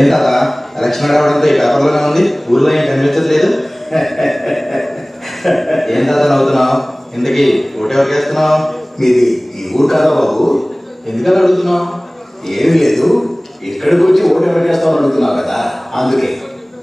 ఏం కదా ఎలక్షన్ రావడంతో ఈ పేపర్లోనే ఉంది. ఊర్లో ఏం కనిపించట్లేదు ఏం తాత నవ్వుతున్నావు? ఇంతకీ ఓటు ఎవరికి వేస్తున్నావు? మీది ఈ ఊరు కదా బాబు? ఎందుకని అడుగుతున్నావు? ఏమి లేదు. ఇక్కడికి వచ్చి ఓటే ఎవరికి వేస్తావు అడుగుతున్నావు కదా అందుకే.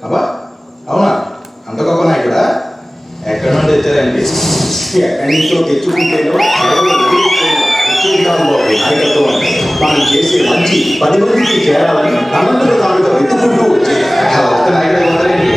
అబ్బా అవునా? అంత గొప్ప ఇక్కడ ఎక్కడ నుండి తెచ్చారండి? ఎక్కడి నుంచో తెచ్చుకుంటే జీవితాల్లో నాయకత్వం మంచి పది మందికి చేరాలని తనంతట తానుగా వెతుకుంటూ వచ్చే ఒక్క నాయకుడు అవుతారండి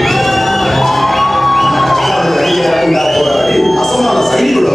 అసమాన సైనికుడు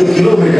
varios kilómetros.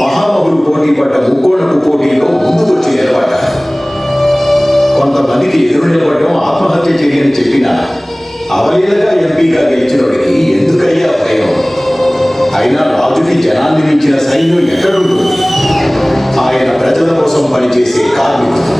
మహామహులు పోటీ పడ్డ ముక్కోణపు పోటీలో ముందుకొచ్చి నిలబడ్డారు కొంతమందికి ఎదురు నిలబడడం ఆత్మహత్య చేయని చెప్పిన అవలీలగా ఎంపీగా గెలిచినోడికి ఎందుకయ్యా భయం? అయినా రాజుకి జనాన్ని మించిన సైన్యం ఎక్కడుంటుంది? ఆయన ప్రజల కోసం పనిచేసే కార్మికులు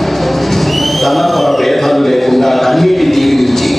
తన తన ప్రేతాలు లేకుండా కన్నీటి దీవి నుంచి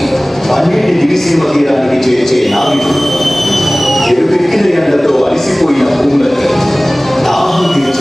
పన్నీటి దివిసీమ తీరానికి చేర్చే నావికులు ఎరుపెక్కిన ఎండతో అలసిపోయిన భూములకి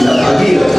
చేసిన భగీరథ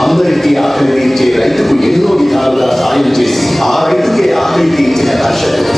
అందరికీ ఆకలి తీర్చే రైతుకు ఎన్నో విధాలుగా సాయం చేసి ఆ రైతుకే ఆకలి తీర్చిన కర్షకుడు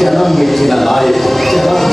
జనం మెచ్చిన నాయకుడు జనం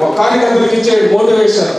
కార్యకర్తలకు ఇచ్చే మోటివేషన్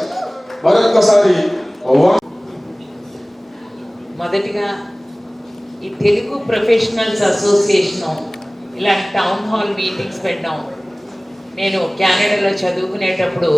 మరొక్కసారి మొదటిగా ఈ తెలుగు ప్రొఫెషనల్స్ అసోసియేషన్ ఇలాంటి టౌన్ హాల్ మీటింగ్స్ పెట్టడం. నేను కెనడాలో చదువుకునేటప్పుడు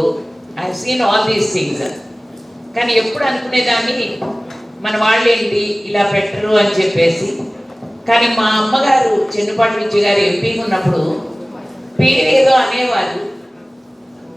I seen all these things కానీ ఎప్పుడు అనుకునేదాన్ని మన వాళ్ళు ఏంటి ఇలా పెట్టరు అని చెప్పేసి. కానీ మా అమ్మగారు చెన్నుపాటి విద్య గారు ఎంపీ ఉన్నప్పుడు పేరేదో అనేవారు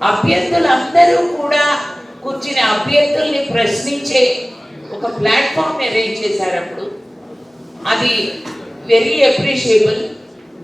అభ్యర్థులందరూ కూడా కూర్చుని అభ్యర్థుల్ని ప్రశ్నించే ఒక ప్లాట్ఫామ్ అరేంజ్ చేశారు అప్పుడు. అది వెరీ అప్రిషియబుల్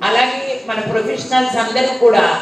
అలాగే మన ప్రొఫెషనల్స్ అందరూ కూడా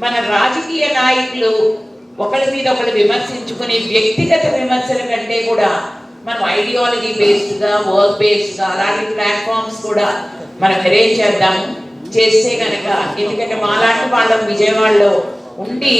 మన రాజకీయ నాయకులు ఒకరి మీద ఒకరు విమర్శించుకుని వ్యక్తిగత విమర్శల కంటే కూడా మనం ఐడియాలజీ బేస్డ్గా వర్క్ బేస్డ్గా అలాంటి ప్లాట్ఫామ్స్ కూడా మనం అరేంజ్ చేద్దాము. చేస్తే కనుక ఎందుకంటే మాలాంటి వాళ్ళం విజయవాడలో ఉండి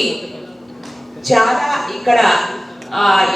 చాలా ఇక్కడ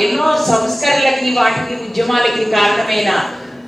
ఎన్నో సంస్కరణలకి వాటికి ఉద్యమాలకి కారణమైన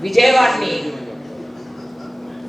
విజయవాడని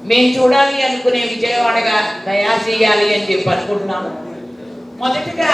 మేము చూడాలి అనుకునే విజయవాడగా తయారు చేయాలి అని చెప్పి అనుకుంటున్నాము. మొదటగా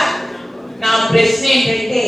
నా ప్రశ్న ఏంటంటే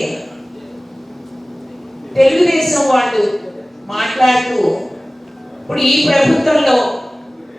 తెలుగుదేశం వాళ్ళు మాట్లాడుతూ ఇప్పుడు ఈ ప్రభుత్వంలో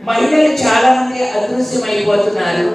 మహిళలు చాలామంది అదృశ్యమైపోతున్నారు.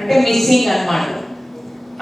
అంటే మిస్సింగ్ అన్నమాట.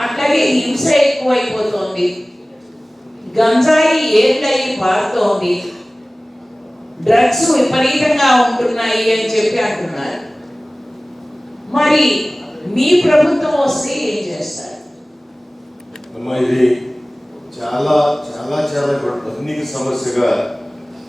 అట్లాగే హింస ఎక్కువైపోతుంది. గంజాయి ఏర్లై పారుతోంది. డ్రగ్స్ విపరీతంగా ఉంటున్నాయి అని చెప్పి అంటున్నారు. మరి మీ ప్రభుత్వం వస్తే ఏం చేస్తారు? అమ్మా ఇది చాలా చాలా చాలా ఇప్పుడు సమస్యగా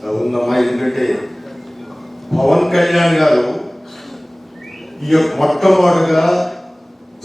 ఉందమ్మా ఎందుకంటే పవన్ కళ్యాణ్ గారు ఈ యొక్క మొట్టమొదటిగా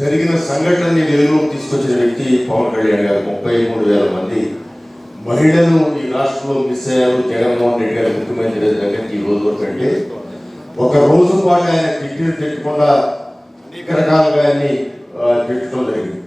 జరిగిన సంఘటనని వెలుగులోకి తీసుకొచ్చిన వ్యక్తి పవన్ కళ్యాణ్ గారు ముప్పై మూడు వేల మంది మహిళలు ఈ రాష్ట్రంలో మిస్ అయ్యారు. జగన్మోహన్ రెడ్డి గారు ముఖ్యమంత్రి దగ్గరికి ఈ రోజు వరకు అంటే ఒక రోజు పాటు ఆయన కిడ్నీలు తెచ్చకుండా అనేక రకాలుగా ఆయన్ని ఆ, జరిగింది.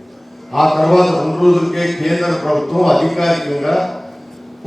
ఆ తర్వాత రెండు రోజులకే కేంద్ర ప్రభుత్వం అధికారికంగా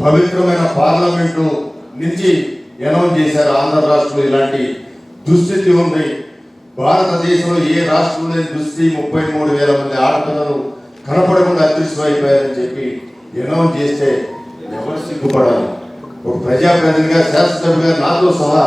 పవిత్రమైన పార్లమెంటు నుంచి అనౌన్స్ చేశారు. ఆంధ్ర రాష్ట్రంలో ఇలాంటి దుస్థితి ఉంది. భారతదేశంలో ఏ రాష్ట్రంలో లేని ముప్పై మూడు వేల మంది ఆడపిల్లలు కనపడకుండా అదృశ్యమైపోయారని చెప్పి అనౌన్స్ చేస్తే ఎవరు సిగ్గుపడాలి? ఒక ప్రజాప్రతినిధిగా శాసనసభ్యుగా నాతో సహా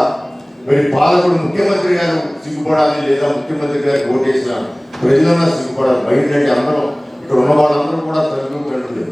మరి పాలకుడు ముఖ్యమంత్రి గారు సిగ్గుపడాలి లేదా ముఖ్యమంత్రి గారికి ఓటేసిన ప్రజలన్నా సిగ్గుపడాలి. బయట అంటే అందరం ఇక్కడ ఉన్న వాళ్ళందరూ కూడా తల్లి తండ్రులు.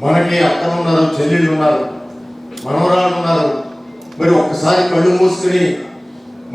మనకి అక్కడ ఉన్నారు చెల్లెళ్ళు ఉన్నారు మనవరాళ్ళు ఉన్నారు. మరి ఒక్కసారి కళ్ళు మూసుకుని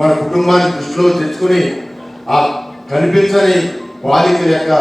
మన కుటుంబాన్ని దృష్టిలో తెచ్చుకొని ఆ కనిపించని బాలికల యొక్క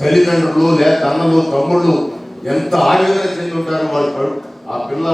తల్లిదండ్రులు లేక అన్నలు తమ్ముళ్ళు ఎంత ఆవేదన చెంది ఉంటారో వాళ్ళు ఆ పిల్ల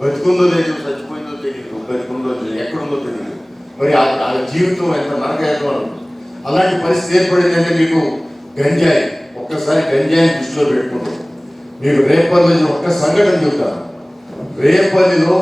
బతుకుందో లేదో చచ్చిపోయిందో తెలియదు బతుకుందో ఎక్కడుందో తెలియదు మరి ఆ జీవితం ఎంత నరకయత్నం అలాంటి పరిస్థితి ఏర్పడిందంటే మీకు గంజాయి ఒక్కసారి గంజాయిని దృష్టిలో పెట్టుకుంటాం మీకు రేపల్లిలో ఒక్క సంఘటన చెబుతాను రేపల్లిలో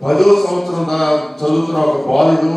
పదో సంవత్సరం తన చదువుతున్న ఒక బాలుడు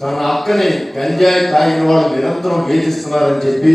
తన అక్కని గంజాయి తాగిన వాళ్ళు నిరంతరం వేధిస్తున్నారని చెప్పి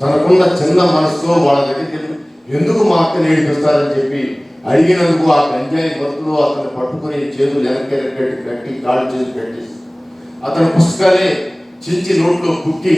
తనకున్న చిన్న మనసుతో వాళ్ళ దగ్గరికి ఎందుకు మా అక్కని ఏడిపిస్తారని చెప్పి అడిగినందుకు ఆ గంజాయి భక్తులు అతను పట్టుకుని చేతులు వెనక్కి కట్టి కాళ్ళు చేసి పెట్టేసి అతని పుస్తకాలే చించి నోట్లో కుట్టి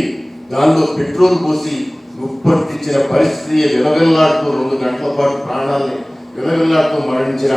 దానిలో పెట్రోల్ పోసి ఉప్పట్టించిన పరిస్థితి విలవిల్లాడుతూ రెండు గంటల పాటు ప్రాణాలని విలవిల్లాడుతూ మరణించిన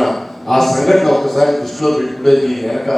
ఆ సంఘటన ఒక్కసారి దృష్టిలో పెట్టుకునే దీని వెనక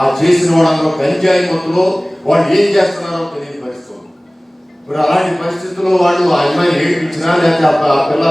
ఆ చేసిన వాళ్ళందరూ గంజాయి మత్తులో వాళ్ళు ఏం చేస్తున్నారో తెలియని పరిస్థితి. ఇప్పుడు మరి అలాంటి పరిస్థితుల్లో వాళ్ళు ఆ అమ్మాయి ఏడిపించినా లేకపోతే ఆ పిల్ల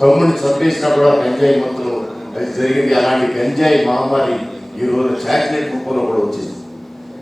తమ్ముడిని చంపేసినా కూడా గంజాయి మత్తులో అది జరిగింది. అలాంటి గంజాయి మహమ్మారి ఈ రోజు చాక్లెట్ రూపంలో కూడా వచ్చింది.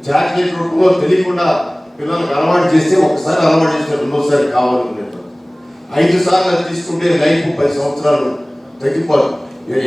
చాక్లెట్ రూపంలో తెలియకుండా పిల్లలకు అలవాటు చేస్తే ఒకసారి అలవాటు చేస్తే రెండోసారి కావాలనుకునేటప్పుడు ఐదు సార్లు అది తీసుకుంటే లైఫ్ పది సంవత్సరాలు తగ్గిపోదు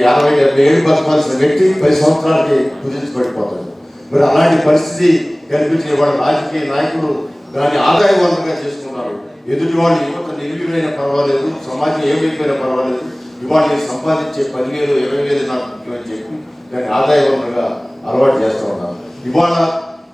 యాభై డెబ్బై ఏడు బతకాల్సిన వ్యక్తి పది సంవత్సరాలకి కుదించబడిపోతాడు మరి అలాంటి పరిస్థితి కనిపించిన వాళ్ళ రాజకీయ నాయకులు దాన్ని ఆదాయ వనరుగా చేసుకున్నారు ఎదుటి వాళ్ళు యువత నిర్వీర్యమైన పర్వాలేదు సమాజం ఏమైపోయినా పర్వాలేదు ఇవాళ నేను సంపాదించే పదివేలు ఇరవై వేలు నాకు ముఖ్యమని చెప్పి దాన్ని ఆదాయ వనరుగా అలవాటు చేస్తూ ఉన్నారు. ఇవాళ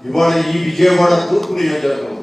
ఇవాళ ఈ విజయవాడ తూర్పు నియోజకవర్గంలో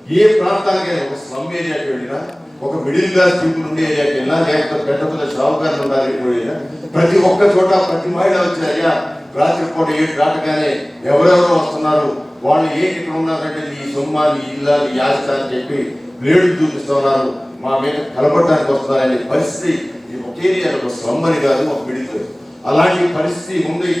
ఏ ప్రాంతానికైనా ఒక స్లమ్ ఏరియాకి వెళ్ళినా ఒక మిడిల్ క్లాస్ పీపుల్ ఉండే ఏరియాకి లేకపోతే పెద్ద పెద్ద షావుకారులు ఉన్న ప్రతి ఒక్క చోట ప్రతి మహిళ వచ్చిన అయ్యా రాత్రిపూట ఏడు దాటగానే ఎవరెవరు వస్తున్నారు వాళ్ళు ఏంటి ఇక్కడ ఉన్నారంటే నీ సొమ్మ నీ ఇల్లా నీ యాస్త అని చెప్పి బ్లేడు చూపిస్తున్నారు. మా మీద కలపడడానికి వస్తున్నారనే పరిస్థితి ఈ ఒక ఏరియా ఒక స్లమ్ కాదు ఒక మిడిల్ క్లాస్. అలాంటి పరిస్థితి ముందు ఈ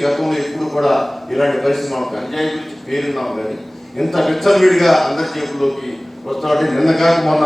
గతంలో ఎప్పుడు కూడా ఇలాంటి పరిస్థితి మనం గంజాయి గురించి పేరున్నాం కానీ ఇంత విచ్చలవిడిగా అందరి చేతుల్లోకి వస్తామంటే నిన్న కాక మొన్న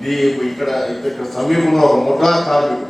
ఇది ఇక్కడ ఇక్కడ సమీపంలో ఒక ముఠా కార్మికుడు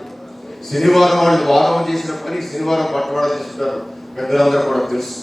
శనివారం వాళ్ళు వారం చేసిన పని శనివారం పట్టువాడ తీసుకుంటారు పెద్దలందరూ కూడా తెలుసు.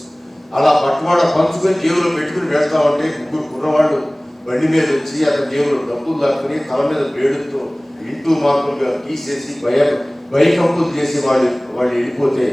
అలా పట్టువాడ పంచుకొని జేబులో పెట్టుకుని పెడతా ఉంటే ముగ్గురు కుర్రవాళ్ళు బండి మీద వచ్చి అతని జేబులో డబ్బులు దాక్కుని తల మీద వేడుతో ఇంటూ మార్కులుగా తీసేసి భయ భయకంపులు చేసి వాళ్ళు వాళ్ళు వెళ్ళిపోతే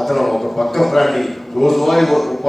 అతను ఒక పక్క ప్రాణి రోజువారీ ఒక ఉప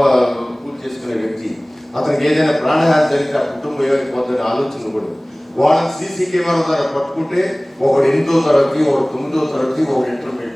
పూజ చేసుకునే వ్యక్తి. అతనికి ఏదైనా ప్రాణహాని జరిగితే ఆ కుటుంబం ఏమైపోతుందని ఆలోచన కూడా వాళ్ళని సీసీ కెమెరా ద్వారా పట్టుకుంటే ఒకడు ఎనిమిదో తరగతి ఒకడు తొమ్మిదో తరగతి ఒకడు ఇంటర్మీడియట్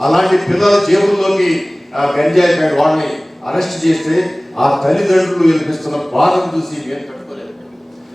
అలాంటి పిల్లల జేబుల్లోకి ఆ గంజాయి ప్యాకెట్ వాళ్ళని అరెస్ట్ చేస్తే ఆ తల్లిదండ్రులు వినిపిస్తున్న బాధను చూసి మేము తట్టుకోలేదు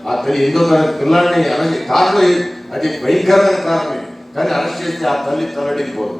ఆ తల్లి ఎనిమిదో తరగతి పిల్లల్ని అలాగే కారణం అది భయంకరమైన కారణమే. కానీ అరెస్ట్ చేస్తే ఆ తల్లి తలడిపోదు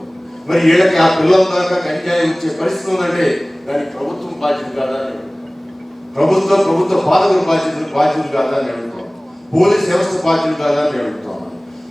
మరి వీళ్ళకి ఆ పిల్లల దాకా గంజాయి వచ్చే పరిస్థితి ఉందంటే దానికి ప్రభుత్వం బాధ్యత కాదా ప్రభుత్వ ప్రభుత్వ బాధకులు బాధ్యతలు బాధ్యతలు కాదా అని అడుగుతాం పోలీస్ వ్యవస్థ బాధ్యులు కాదా అని అడుగుతాం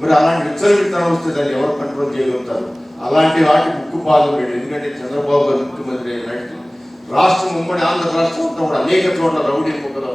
మరి అలాంటి విచ్చలవిత్తనం వస్తే దాన్ని ఎవరు కంట్రోల్ చేయగలుగుతారు? అలాంటి వాటి ముక్కు పాలు ఎందుకంటే చంద్రబాబు గారు ముఖ్యమంత్రి అయినట్టు రాష్ట్రం ఉమ్మడి ఆంధ్ర రాష్ట్రం అంతా కూడా అనేక చోట్ల రౌడీ ముక్కలు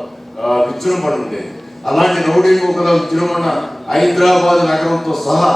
విజృంభణ ఉండేది. అలాంటి రౌడీ ముక్కల విజృంభణ హైదరాబాద్ నగరంతో సహా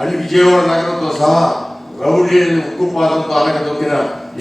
అని విజయవాడ నగరంతో సహా రౌడీని ఉక్కు పాదంతో దొక్కిన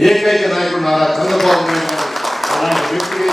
ఏకైక నాయకుడు నారా చంద్రబాబు నాయుడు అలాంటి వ్యక్తి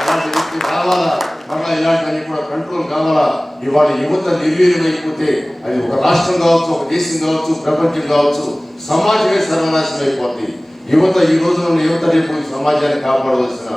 అలాంటి వ్యక్తి రావాలా? మరలా ఇలాంటివన్నీ కూడా కంట్రోల్ కావాలా? ఇవాళ యువత నిర్వీర్యమైపోతే అది ఒక రాష్ట్రం కావచ్చు ఒక దేశం కావచ్చు ప్రపంచం కావచ్చు సమాజమే సర్వనాశనం అయిపోద్ది. యువత ఈ రోజున యువత రేపు సమాజాన్ని కాపాడవలసిన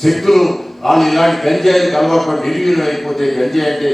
శక్తులు వాళ్ళు ఇలాంటి గంజాయికి అలవాటు నిర్వీర్యం అయిపోతే గంజాయి అంటే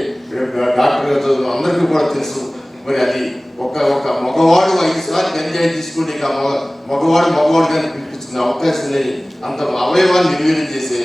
డాక్టర్ చదువు అందరికీ కూడా తెలుసు. మరి అది ఒక ఒక మగవాడు ఐదు సార్లు గంజాయి తీసుకుంటే ఇక మగ మగవాడు మగవాడు కానీ పిలిపించుకునే అవకాశం లేని అంత అవయవాన్ని నిర్వీర్యం చేసే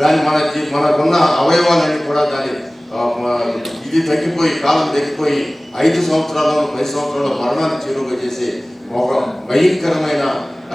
దాని మన మనకున్న అవయవాలన్నీ కూడా దాని ఇది తగ్గిపోయి కాలం తగ్గిపోయి ఐదు సంవత్సరాలలో పది సంవత్సరాల్లో మరణాన్ని చేరువుగా చేసే ఒక భయంకరమైన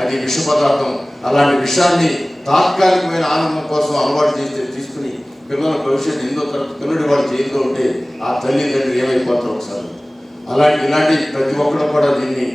అది విష పదార్థం. అలాంటి విషయాన్ని తాత్కాలికమైన ఆనందం కోసం అలవాటు చేస్తే తీసుకుని పిల్లల భవిష్యత్తు ఎనిమిదో పిల్లడి వాళ్ళు చేతిలో ఉంటే ఆ తల్లిదండ్రులు ఏమైపోతారు ఒకసారి. అలాంటి ఇలాంటి ప్రతి ఒక్కరు కూడా దీన్ని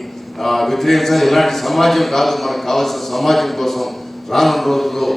వ్యతిరేకించాలి. ఇలాంటి సమాజం కాదు మనకు కావాల్సిన సమాజం కోసం రానున్న రోజుల్లో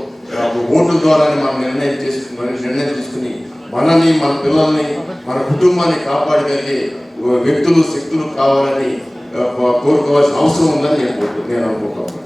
ఓటు ద్వారానే మనం నిర్ణయం చేసుకుని నిర్ణయం తీసుకుని మనల్ని మన పిల్లల్ని మన కుటుంబాన్ని కాపాడగలిగే వ్యక్తులు శక్తులు కావాలని కోరుకోవాల్సిన అవసరం ఉందని నేను నేను అనుకుంటున్నాను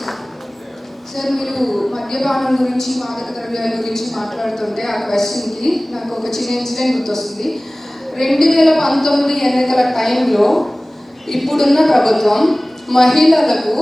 సార్. సార్ మీరు మద్యపానం గురించి మాదక ద్రవ్యాల గురించి మాట్లాడుతుంటే ఆ క్వశ్చన్కి నాకు ఒక చిన్న ఇన్సిడెంట్ గుర్తొస్తుంది రెండు వేల పంతొమ్మిది ఎన్నికల టైంలో ఇప్పుడున్న ప్రభుత్వం మహిళలకు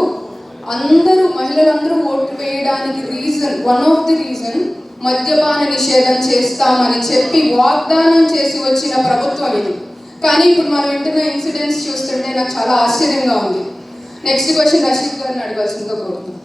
అందరూ మహిళలందరూ ఓటు వేయడానికి reason one of the reason మద్యపాన నిషేధం చేస్తామని చెప్పి వాగ్దానం చేసి వచ్చిన ప్రభుత్వం ఇది. కానీ ఇప్పుడు మనం వింటున్న ఇన్సిడెంట్స్ చూస్తుంటే నాకు చాలా ఆశ్చర్యంగా ఉంది. నెక్స్ట్ క్వశ్చన్ రషీద్ గారిని అడగాల్సిందిగా కోరుతున్నాను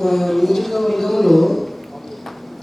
మా నియోజకవర్గంలో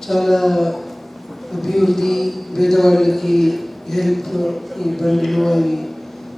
చాలా అభివృద్ధి పేదవాళ్ళకి హెల్త్ ఈ అవి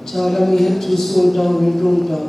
చాలా మీ హెల్ప్ చూస్తూ ఉంటాం వింటూ ఉంటాం.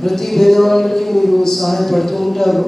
ప్రతి పేదవాళ్ళకి మీరు సహాయపడుతూ ఉంటారు.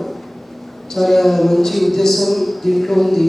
చాలా మంచి ఉద్దేశం దీంట్లో ఉంది.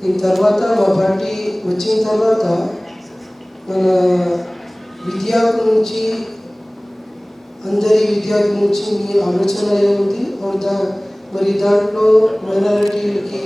దీని తర్వాత మా పార్టీ వచ్చిన తర్వాత మన విద్యా నుంచి అందరి విద్యా నుంచి మీ ఆలోచన ఏముంది? దా మరి దాంట్లో మైనారిటీలకి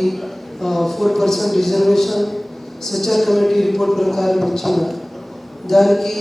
four percent reservation Sachar committee report ప్రకారం ఇచ్చిన. దానికి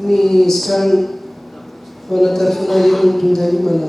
మీ స్టాండ్ మన తరఫున ఏముంటుందని మన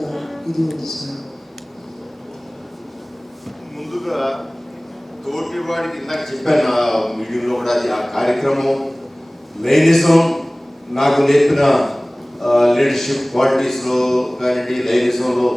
ఇది ఉంది సార్. ముందుగా తోటి వాడికి ఇందాక చెప్పాను ఆ మీడియంలో కూడా అది ఆ కార్యక్రమం లైనిజం నాకు నేర్పిన లీడర్షిప్ క్వాలిటీస్లో కానివ్వండి లైనిజంలో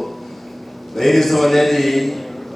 లైనిజం అనేది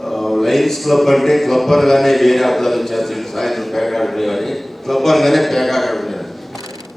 ఆ, లైన్స్ క్లబ్ అంటే క్లబ్ అనగానే వేరే అబ్బాయిలు వచ్చేస్తారు సాయంత్రం పేకాడలే కానీ క్లబ్ అనగానే పేకాడలేదు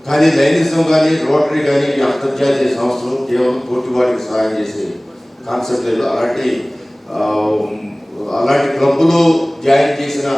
కానీ లైనిజం కానీ రోటరీ కానీ ఈ అంతర్జాతీయ సంస్థలు కేవలం తోటి వాడికి సహాయం చేసే కాన్సెప్ట్ లేదు. అలాంటి అలాంటి క్లబ్లో జాయిన్ చేసిన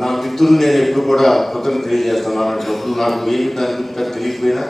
నా మిత్రులు నేను ఎప్పుడు కూడా కృతజ్ఞత తెలియజేస్తాను. అలాంటి క్లబ్లు నాకు ఏమి దాని గురించి తెలియకపోయినా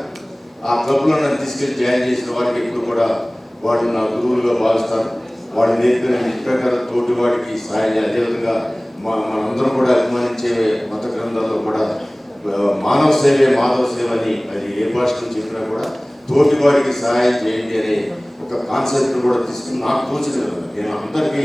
ఆ క్లబ్లో నన్ను తీసుకెళ్ళి జాయిన్ చేసిన వారికి ఎప్పుడు కూడా వాళ్ళు నా గురువులుగా భావిస్తాను వాళ్ళు నేర్పిన ప్రకారం తోటి వాడికి సహాయం అదేవిధంగా మా మనందరం కూడా అభిమానించే మత గ్రంథాల్లో కూడా మానవ సేవే మాధవ సేవ అని అది ఏ భాషలో చెప్పినా కూడా తోటి వాడికి సహాయం చేయండి అనే ఒక కాన్సెప్ట్ కూడా తీసుకుని నాకు తోచలేదు నేను అందరికీ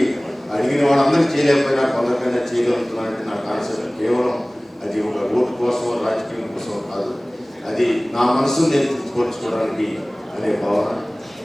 అడిగిన వాళ్ళందరికీ చేయలేకపోయినా కొందరికైనా చేయగలుగుతున్నానంటే నా కాన్సెప్ట్ కేవలం అది ఒక ఓటు కోసం రాజకీయం కోసం కాదు. అది నా మనసును నేను తృప్తిపరచుకోవడానికి అనే భావన.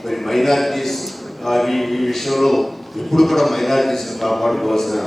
మరి మైనారిటీస్ ఈ ఈ విషయంలో ఎప్పుడు కూడా మైనారిటీస్ని కాపాడుకోవాల్సిన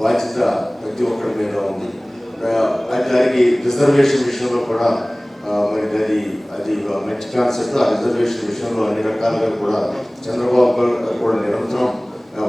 బాధ్యత ప్రతి ఒక్కరి మీద ఉంది. దానికి రిజర్వేషన్ విషయంలో కూడా మరి అది అది మంచి కాన్సెప్ట్. ఆ రిజర్వేషన్ విషయంలో అన్ని రకాలుగా కూడా చంద్రబాబు గారు కూడా నిరంతరం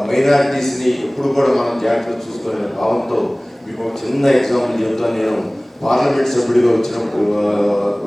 మైనారిటీస్ని ఎప్పుడు కూడా మనం జాగ్రత్తగా చూసుకునే భావంతో మీకు ఒక చిన్న ఎగ్జాంపుల్ చెప్తాను నేను పార్లమెంట్ సభ్యుడిగా వచ్చినప్పుడు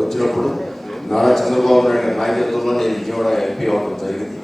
వచ్చినప్పుడు నారా చంద్రబాబు నాయుడు నాయకత్వంలో నేను విజయవాడ ఎంపీ అవ్వడం జరిగింది.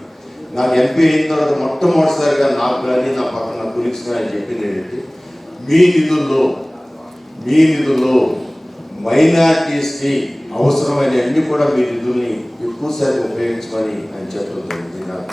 నాకు ఎంపీ అయిన తర్వాత మొట్టమొదటిసారిగా నాకు కానీ నా పక్కన కొలిక్స్ కానీ చెప్పింది ఏంటంటే మీ నిధుల్లో మీ నిధుల్లో మైనార్టీస్కి అవసరమైన అన్ని కూడా మీ నిధుల్ని ఎక్కువసారి ఉపయోగించమని ఆయన చెప్పడం జరిగింది నాకు.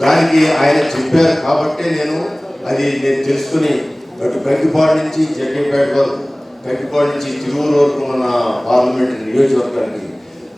దానికి ఆయన చెప్పారు కాబట్టే నేను అది నేను తెలుసుకుని అటు కంకిపాడు నుంచి జగ్గేపేట వరకు కంకిపాడు నుంచి తిరువురు వరకు మన పార్లమెంట్ నియోజకవర్గానికి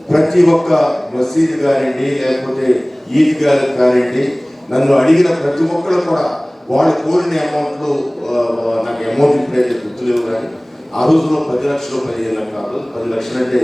ప్రతి ఒక్క మసీదు కానివ్వండి లేకపోతే ఈద్గా కానివ్వండి నన్ను అడిగిన ప్రతి ఒక్కరు కూడా వాళ్ళు కోరిన అమౌంట్లు నాకు అమౌంట్ ఇప్పుడైతే గుర్తులేవు కానీ ఆ రోజులో పది లక్షలు పదిహేను లక్షలు పది లక్షలు అంటే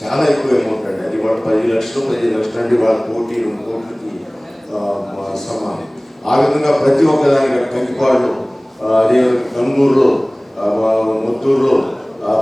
చాలా ఎక్కువ అమౌంట్ అండి. అది వాళ్ళు పది లక్షలు పదిహేను లక్షలు అంటే వాళ్ళ కోటి రెండు కోట్లకి సమానం. ఆ విధంగా ప్రతి ఒక్క దానికి కంకిపాడు ఆ, అదే గంగూరులో ముత్తూరులో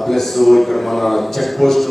ప్లస్ ఇక్కడ మన చెక్ పోస్ట్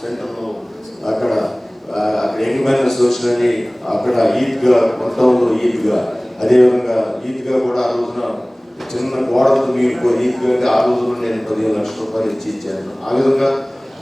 సెంటర్లో అక్కడ అక్కడ యంగ్ అసోసియేషన్ అని అక్కడ ఈద్గా మొత్తంలో ఈద్గా అదేవిధంగా ఈద్గా కూడా ఆ రోజున చిన్న గోడలతో మీకు ఈద్గా అంటే ఆ రోజున నేను పదిహేను లక్షల రూపాయలు ఇచ్చి ఇచ్చాను. ఆ విధంగా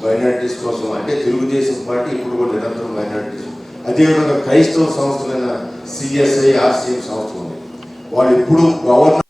మైనార్టీస్ కోసం అంటే తెలుగుదేశం పార్టీ ఇప్పుడు కూడా నిరంతరం మైనార్టీస్. అదేవిధంగా క్రైస్తవ సంస్థలైన సిఎస్ఐ ఆర్సీఎం సంస్థ ఉంది వాళ్ళు ఇప్పుడు గవర్నర్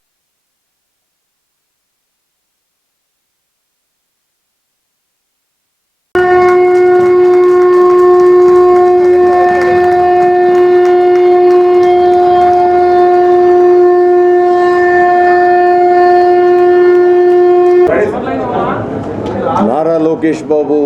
నారా లోకేష్ బాబు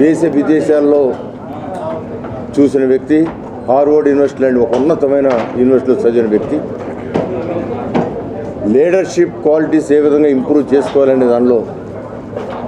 దేశ విదేశాల్లో చూసిన వ్యక్తి హార్వర్డ్ యూనివర్సిటీ లాంటి ఒక ఉన్నతమైన యూనివర్సిటీలో చదివిన వ్యక్తి. లీడర్షిప్ క్వాలిటీస్ ఏ విధంగా ఇంప్రూవ్ చేసుకోవాలనే దానిలో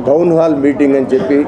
టౌన్ హాల్ మీటింగ్ అని చెప్పి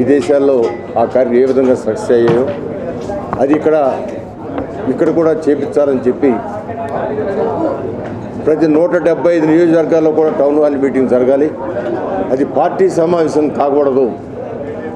విదేశాల్లో ఆ కార్యం ఏ విధంగా సక్సెస్ అయ్యాయో అది ఇక్కడ ఇక్కడ కూడా చేపించాలని చెప్పి ప్రతి నూట డెబ్బై ఐదు నియోజకవర్గాల్లో కూడా టౌన్ హాల్ మీటింగ్ జరగాలి. అది పార్టీ సమావేశం కాకూడదు.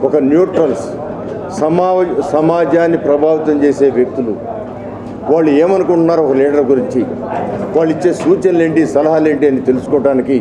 ఒక న్యూట్రల్స్ సమా సమాజాన్ని ప్రభావితం చేసే వ్యక్తులు. వాళ్ళు ఏమనుకుంటున్నారు ఒక లీడర్ గురించి వాళ్ళు ఇచ్చే సూచనలు ఏంటి సలహాలు ఏంటి అని తెలుసుకోవడానికి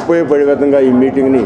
ఉపయోగపడే విధంగా ఈ మీటింగ్ని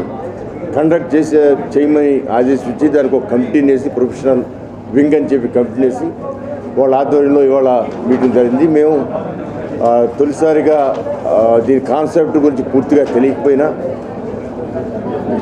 కండక్ట్ చేసే చేయమని ఆదేశించి దానికి ఒక కమిటీని వేసి ప్రొఫెషనల్ వింగ్ అని చెప్పి కమిటీని వేసి వాళ్ళ ఆధ్వర్యంలో ఇవాళ మీటింగ్ జరిగింది. మేము తొలిసారిగా దీని కాన్సెప్ట్ గురించి పూర్తిగా తెలియకపోయినా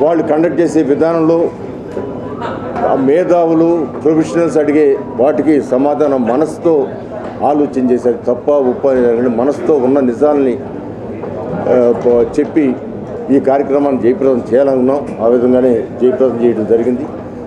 వాళ్ళు కండక్ట్ చేసే విధానంలో ఆ మేధావులు ప్రొఫెషనల్స్ అడిగే వాటికి సమాధానం మనసుతో ఆలోచన చేశారు. తప్ప ఉప్ప మనసుతో ఉన్న నిజాల్ని చెప్పి ఈ కార్యక్రమాన్ని జయప్రదం చేయాలనుకున్నాం. ఆ విధంగానే జయప్రదం చేయడం జరిగింది.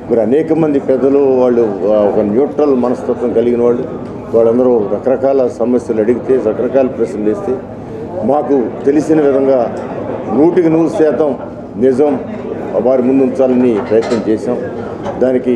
మరి అనేక మంది పెద్దలు వాళ్ళు ఒక న్యూట్రల్ మనస్తత్వం కలిగిన వాళ్ళు. వాళ్ళందరూ రకరకాల సమస్యలు అడిగితే రకరకాల ప్రశ్నలు వేస్తే మాకు తెలిసిన విధంగా నూటికి నూరు శాతం నిజం వారి ముందు ఉంచాలని ప్రయత్నం చేశాం. దానికి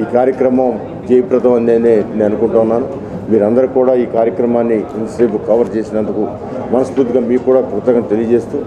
ఈ కార్యక్రమం జయప్రదం అని నేనే నేను అనుకుంటున్నాను మీరందరూ కూడా ఈ కార్యక్రమాన్ని ఇంతసేపు కవర్ చేసినందుకు మనస్ఫూర్తిగా మీకు కూడా కృతజ్ఞత తెలియజేస్తూ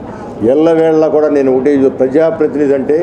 ఎల్లవేళలా కూడా నేను ఒకటే ప్రజాప్రతినిధి అంటే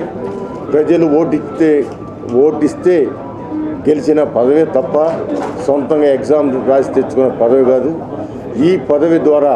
ప్రజలు ఓటిస్తే ఓటిస్తే గెలిచిన పదవే తప్ప సొంతంగా ఎగ్జామ్ రాసి తెచ్చుకున్న పదవి కాదు. ఈ పదవి ద్వారా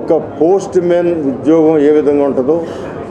ఒక పోస్ట్ మ్యాన్ ఉద్యోగం ఏ విధంగా ఉంటుందో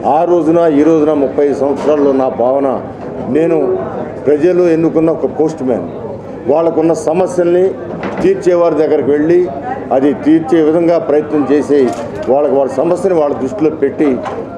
ఆ రోజున ఈ రోజున ముప్పై సంవత్సరాల్లో నా భావన నేను ప్రజలు ఎన్నుకున్న ఒక పోస్ట్ మ్యాన్. వాళ్ళకున్న సమస్యల్ని తీర్చేవారి దగ్గరికి వెళ్ళి అది తీర్చే విధంగా ప్రయత్నం చేసి వాళ్ళకి వాళ్ళ సమస్యని వాళ్ళ దృష్టిలో పెట్టి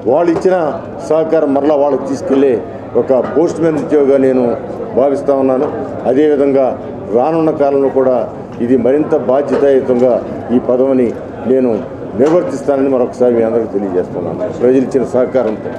వాళ్ళు ఇచ్చిన సహకారం మరలా వాళ్ళకి తీసుకెళ్ళే ఒక పోస్ట్ మ్యాన్ ఉద్యోగంగా నేను భావిస్తూ ఉన్నాను. అదేవిధంగా రానున్న కాలంలో కూడా ఇది మరింత బాధ్యతాయుతంగా ఈ పదవిని నేను నిర్వర్తిస్తానని మరొకసారి మీ అందరికీ తెలియజేస్తున్నాను. ప్రజలు ఇచ్చిన సహకారంతో.